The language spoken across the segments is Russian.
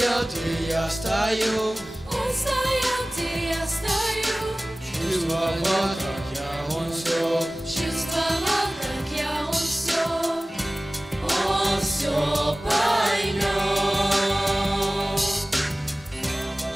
где я стою, Он стоял, где я стою, чувствовал, как я он все, чувствовал, как я он все, он все поймет.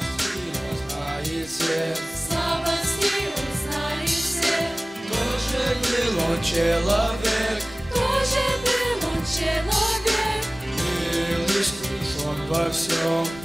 Спасибо, знает все, Слабости он знает все, кто же был он человек, So. soul.